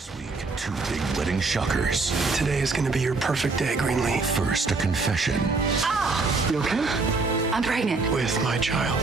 This week, two big wedding shockers. Today is going to be your perfect day, Greenlee. First, a confession, Ah! You okay? I'm pregnant. With my child.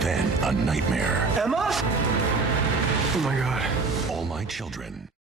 then a nightmare. Emma? Oh my god. All my children.